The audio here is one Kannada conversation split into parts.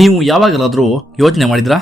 ನೀವು ಯಾವಾಗಲಾದರೂ ಯೋಚನೆ ಮಾಡಿದ್ರಾ?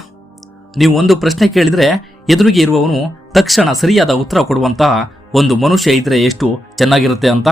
ನೀವು ಒಂದು ಪ್ರಶ್ನೆ ಕೇಳಿದರೆ ಎದುರಿಗೆ ಇರುವವನು ತಕ್ಷಣ ಸರಿಯಾದ ಉತ್ತರ ಕೊಡುವಂತಹ ಒಂದು ಮನುಷ್ಯ ಇದ್ರೆ ಎಷ್ಟು ಚೆನ್ನಾಗಿರುತ್ತೆ ಅಂತ?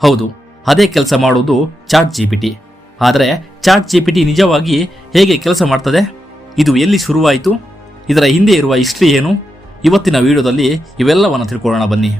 ಹೌದು, ಅದೇ ಕೆಲಸ ಮಾಡುವುದು ಚಾಟ್ ಜಿ ಪಿ ಟಿ ಆದರೆ ಚಾಟ್ ಜಿ ಪಿ ಟಿ ನಿಜವಾಗಿ ಹೇಗೆ ಕೆಲಸ ಮಾಡ್ತದೆ? ಇದು ಎಲ್ಲಿ ಶುರುವಾಯಿತು? ಇದರ ಹಿಂದೆ ಇರುವ ಹಿಸ್ಟ್ರಿ ಏನು? ಇವತ್ತಿನ ವಿಡಿಯೋದಲ್ಲಿ ಇವೆಲ್ಲವನ್ನು ತಿಳ್ಕೊಳ್ಳೋಣ ಬನ್ನಿ.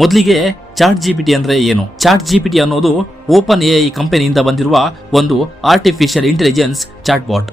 ಮೊದಲಿಗೆ ಚಾಟ್ ಜಿಪಿಟಿ ಅಂದ್ರೆ ಏನು? ಚಾಟ್ ಜಿಪಿಟಿ ಅನ್ನೋದು ಓಪನ್ ಎ ಐ ಕಂಪನಿಯಿಂದ ಬಂದಿರುವ ಒಂದು ಆರ್ಟಿಫಿಷಿಯಲ್ ಇಂಟೆಲಿಜೆನ್ಸ್ ಚಾಟ್ ಬಾಟ್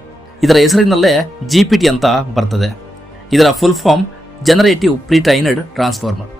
ಇದರ ಹೆಸರಿನಲ್ಲೇ ಜಿಪಿಟಿ ಅಂತ ಬರ್ತದೆ. ಇದರ full form generative pretrained transformer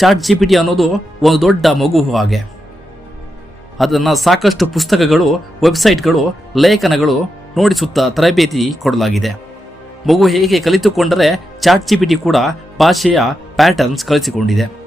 chat GPT ಅನ್ನೋದು ಒಂದು ದೊಡ್ಡ ಮಗು ಹಾಗೆ. ಅದನ್ನು ಸಾಕಷ್ಟು ಪುಸ್ತಕಗಳು ವೆಬ್ಸೈಟ್ಗಳು ಲೇಖನಗಳು ನೋಡಿಸುತ್ತಾ ತರಬೇತಿ ಕೊಡಲಾಗಿದೆ. ಮಗು ಹೇಗೆ ಕಲಿತುಕೊಂಡರೆ ಚಾಟ್ ಜಿಪಿಟಿ ಕೂಡ ಭಾಷೆಯ ಪ್ಯಾಟರ್ನ್ಸ್ ಕಲಿಸಿಕೊಂಡಿದೆ.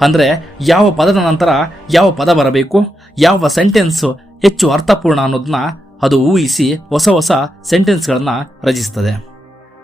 ಅಂದರೆ ಯಾವ ಪದದ ನಂತರ ಯಾವ ಪದ ಬರಬೇಕು, ಯಾವ ಸೆಂಟೆನ್ಸು ಹೆಚ್ಚು ಅರ್ಥಪೂರ್ಣ ಅನ್ನೋದನ್ನ ಅದು ಊಹಿಸಿ ಹೊಸ ಹೊಸ ಸೆಂಟೆನ್ಸ್ಗಳನ್ನು ರಚಿಸ್ತದೆ.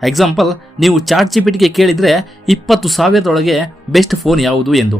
ಎಕ್ಸಾಂಪಲ್ ನೀವು ಚಾಟ್ ಜಿ ಪಿ ಟಿಗೆ ಕೇಳಿದರೆ ಇಪ್ಪತ್ತು ಸಾವಿರದೊಳಗೆ ಬೆಸ್ಟ್ ಫೋನ್ ಯಾವುದು ಎಂದು.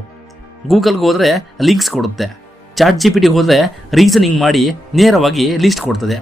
ಗೂಗಲ್ಗೆ ಹೋದರೆ ಲಿಂಕ್ಸ್ ಕೊಡುತ್ತೆ. ಚಾಟ್ ಜಿ ಪಿ ಟಿಗೆ ಹೋದರೆ ರೀಸನಿಂಗ್ ಮಾಡಿ ನೇರವಾಗಿ ಲಿಸ್ಟ್ ಕೊಡ್ತದೆ.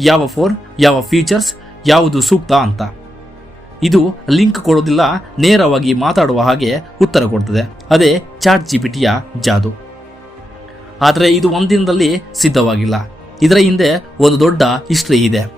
ಯಾವ ಫೋನ್ ಯಾವ ಫೀಚರ್ಸ್ ಯಾವುದು ಸೂಕ್ತ ಅಂತ. ಇದು ಲಿಂಕ್ ಕೊಡೋದಿಲ್ಲ, ನೇರವಾಗಿ ಮಾತಾಡುವ ಹಾಗೆ ಉತ್ತರ ಕೊಡ್ತದೆ. ಅದೇ ಚಾಟ್ ಜಿಪಿಟಿಯ ಜಾದು. ಆದರೆ ಇದು ಒಂದಿನದಲ್ಲಿ ಸಿದ್ಧವಾಗಿಲ್ಲ. ಇದರ ಹಿಂದೆ ಒಂದು ದೊಡ್ಡ ಹಿಸ್ಟ್ರಿ ಇದೆ.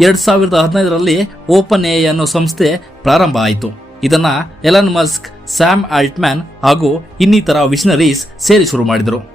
ಎರಡು ಸಾವಿರದ ಹದಿನೈದರಲ್ಲಿ ಓಪನ್ ಎ ಅನ್ನೋ ಸಂಸ್ಥೆ ಪ್ರಾರಂಭ ಆಯಿತು. ಇದನ್ನು ಎಲನ್ ಮಸ್ಕ್, ಸ್ಯಾಮ್ ಆಲ್ಟ್ಮ್ಯಾನ್ ಹಾಗೂ ಇನ್ನಿತರ ವಿಷನರೀಸ್ ಸೇರಿ ಶುರು ಮಾಡಿದರು.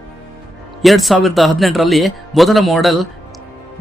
ಎರಡು ಸಾವಿರದ ಹದಿನೆಂಟರಲ್ಲಿ ಮೊದಲ model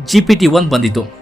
G P T one ಬಂದಿತು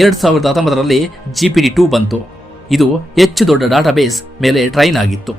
ಎರಡ್ ಸಾವಿರದ ಹತ್ತೊಂಬತ್ತರಲ್ಲಿ ಜಿ ಪಿ ಟಿ ಟೂ ಬಂತು. ಇದು ಹೆಚ್ಚು ದೊಡ್ಡ ಡಾಟಾಬೇಸ್ ಮೇಲೆ ಟ್ರೈನ್ ಆಗಿತ್ತು.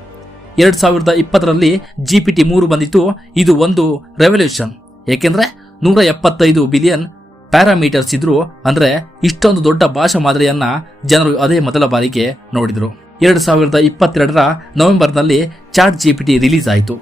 ಎರಡು ಸಾವಿರದ ಇಪ್ಪತ್ತರಲ್ಲಿ ಜಿ ಪಿ ಟಿ ಮೂರು ಬಂದಿತ್ತು. ಇದು ಒಂದು ರೆವಲ್ಯೂಷನ್. ಏಕೆಂದರೆ ನೂರ ಎಪ್ಪತ್ತೈದು ಬಿಲಿಯನ್ ಪ್ಯಾರಾಮೀಟರ್ಸ್ ಇದ್ರು, ಅಂದ್ರೆ ಇಷ್ಟೊಂದು ದೊಡ್ಡ ಭಾಷಾ ಮಾದರಿಯನ್ನ ಜನರು ಅದೇ ಮೊದಲ ಬಾರಿಗೆ ನೋಡಿದರು. ಎರಡು ಸಾವಿರದ ಇಪ್ಪತ್ತೆರಡರ ನವೆಂಬರ್ನಲ್ಲಿ chat G P T release ಆಯಿತು.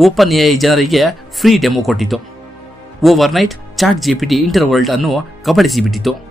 ಓಪನ್ ಎ ಜನರಿಗೆ ಫ್ರೀ ಡೆಮೋ ಕೊಟ್ಟಿತು. Overnight chat G P T ಇಂಟರ್ವರ್ಲ್ಡ್ ಅನ್ನು ಕಬಳಿಸಿಬಿಟ್ಟಿತು.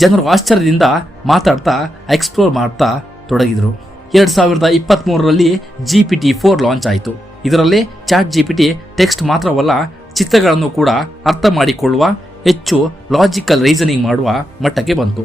ಜನರು ಆಶ್ಚರ್ಯದಿಂದ ಮಾತಾಡ್ತಾ ಎಕ್ಸ್ಪ್ಲೋರ್ ಮಾಡ್ತಾ ತೊಡಗಿದರು. ಎರಡು ಸಾವಿರದ ಇಪ್ಪತ್ತ್ ಮೂರರಲ್ಲಿ G P T four launch ಆಯಿತು. ಇದರಲ್ಲಿ chat G P T text ಮಾತ್ರವಲ್ಲ, ಚಿತ್ರಗಳನ್ನು ಕೂಡ ಅರ್ಥ ಮಾಡಿಕೊಳ್ಳುವ, ಹೆಚ್ಚು ಲಾಜಿಕಲ್ ರೀಸನಿಂಗ್ ಮಾಡುವ ಮಟ್ಟಕ್ಕೆ ಬಂತು.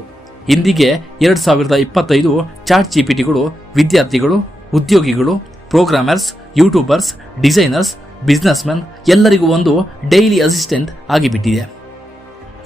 ಇಂದಿಗೆ ಎರಡು ಸಾವಿರದ ಇಪ್ಪತ್ತೈದು ಚಾಟ್ ಜಿ ಪಿ ಟಿಗಳು ವಿದ್ಯಾರ್ಥಿಗಳು, ಉದ್ಯೋಗಿಗಳು ಪ್ರೋಗ್ರಾಮರ್ಸ್ ಯೂಟ್ಯೂಬರ್ಸ್ ಡಿಸೈನರ್ಸ್ ಬಿಸ್ನೆಸ್ಮೆನ್ ಎಲ್ಲರಿಗೂ ಒಂದು ಡೈಲಿ ಅಸಿಸ್ಟೆಂಟ್ ಆಗಿಬಿಟ್ಟಿದೆ.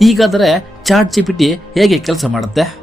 ಹೀಗಾದರೆ ಚಾಟ್ ಜಿ ಹೇಗೆ ಕೆಲಸ ಮಾಡುತ್ತೆ?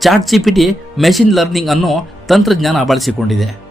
Chat G P machine learning ಅನ್ನೋ ತಂತ್ರಜ್ಞಾನ ಬಳಸಿಕೊಂಡಿದೆ.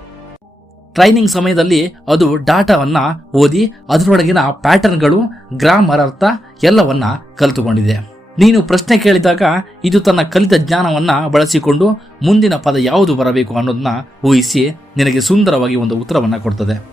ಟ್ರೈನಿಂಗ್ ಸಮಯದಲ್ಲಿ ಅದು ಡಾಟಾವನ್ನು ಓದಿ ಅದರೊಳಗಿನ ಪ್ಯಾಟರ್ನ್ಗಳು, ಗ್ರಾಮರ್ ಅರ್ಥ ಎಲ್ಲವನ್ನ ಕಲಿತುಕೊಂಡಿದೆ. ನೀನು ಪ್ರಶ್ನೆ ಕೇಳಿದಾಗ ಇದು ತನ್ನ ಕಲಿತ ಜ್ಞಾನವನ್ನು ಬಳಸಿಕೊಂಡು ಮುಂದಿನ ಪದ ಯಾವುದು ಬರಬೇಕು ಅನ್ನೋದನ್ನ ಊಹಿಸಿ ನಿನಗೆ ಸುಂದರವಾಗಿ ಒಂದು ಉತ್ತರವನ್ನು ಕೊಡ್ತದೆ.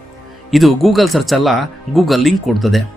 ಇದು ಗೂಗಲ್ ಸರ್ಚ್ ಅಲ್ಲ, ಗೂಗಲ್ ಲಿಂಕ್ ಕೊಡ್ತದೆ.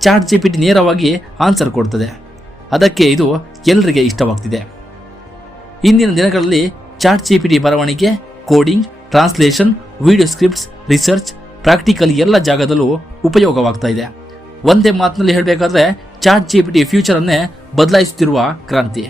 ಚಾಟ್ ಜಿ ಪಿ ಟಿ ನೇರವಾಗಿ ಆನ್ಸರ್ ಕೊಡ್ತದೆ. ಅದಕ್ಕೆ ಇದು ಎಲ್ಲರಿಗೆ ಇಷ್ಟವಾಗ್ತಿದೆ. ಇಂದಿನ ದಿನಗಳಲ್ಲಿ ಚಾಟ್ ಜಿ ಬರವಣಿಗೆ, coding, translation, video scripts, research, practical ಎಲ್ಲ ಜಾಗದಲ್ಲೂ ಉಪಯೋಗವಾಗ್ತಾ ಇದೆ. ಒಂದೇ ಮಾತಿನಲ್ಲಿ ಹೇಳಬೇಕಾದ್ರೆ ಚಾಟ್ ಜಿ ಪಿ ಟಿ ಫ್ಯೂಚರನ್ನೇ ಬದಲಾಯಿಸುತ್ತಿರುವ ಕ್ರಾಂತಿ.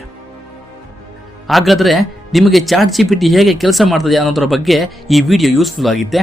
ಹಾಗಾದರೆ ನಿಮಗೆ ಚಾಟ್ ಜಿ ಹೇಗೆ ಕೆಲಸ ಮಾಡ್ತದೆ ಅನ್ನೋದರ ಬಗ್ಗೆ ಈ ವಿಡಿಯೋ ಯೂಸ್ಫುಲ್ ಆಗಿತ್ತೆ.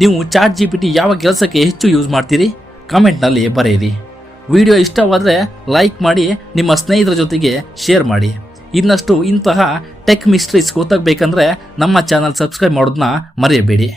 ನೀವು ಚಾಟ್ ಜಿ ಪಿ ಟಿ ಯಾವ ಕೆಲಸಕ್ಕೆ ಹೆಚ್ಚು ಯೂಸ್ ಮಾಡ್ತೀರಿ? ಕಾಮೆಂಟ್ನಲ್ಲಿ ಬರೆಯಿರಿ. ವಿಡಿಯೋ ಇಷ್ಟವಾದರೆ ಲೈಕ್ ಮಾಡಿ, ನಿಮ್ಮ ಸ್ನೇಹಿತರ ಜೊತೆಗೆ ಶೇರ್ ಮಾಡಿ. ಇನ್ನಷ್ಟು ಇಂತಹ ಟೆಕ್ ಮಿಸ್ಟ್ರೀಸ್ ಗೊತ್ತಾಗಬೇಕಂದ್ರೆ ನಮ್ಮ ಚಾನಲ್ ಸಬ್ಸ್ಕ್ರೈಬ್ ಮಾಡೋದನ್ನ ಮರೆಯಬೇಡಿ.